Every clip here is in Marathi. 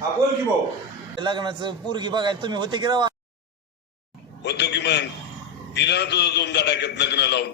हा बोल की भाऊ. लग्नाचं पोरगी बघायला तुम्ही होते की राव? होतो की मग. दिला ना तुझं दोन धडाक्यात लग्न लावून.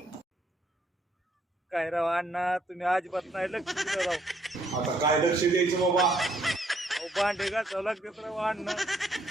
काय राव अण्णा तुम्ही अजिबात नाही लक्ष दिलं राव. आता काय लक्ष द्यायचं बाबा? अहो, भांडे घासावं लागतात राव अण्णा.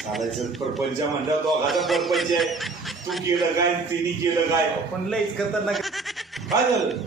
चालायचं परपंच म्हणलं दोघाचा परपंच आहे. तू केलं काय तिने केलं काय? पण लईच खतरनाक काय झालं?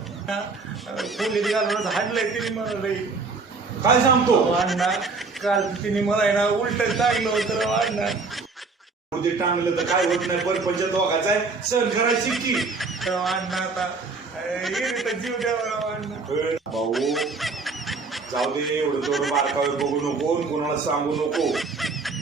खोलीत घालूनच हाणलंय तिने मला लई. काय सांगतो? अहो, अण्णा काल तिने मला आहे ना उलट टाकलं होतं अण्णा ते टांगलं तर काय होत नाही परपंच दोघाचा आहे. सहन करायची की अण्णा आता. अं, येईल तर जीव द्यावा भाऊ जाऊ दे एवढं तेवढं बारकावर बघू नको कोणाला सांगू नको.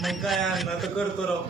मग काय अण्णा तर करतो राव.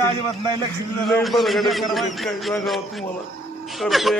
अजिबात नाही लक्ष दिलं सांगावं तुम्हाला. करतो.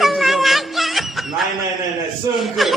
नाही नाही नाही नाही सहन कर.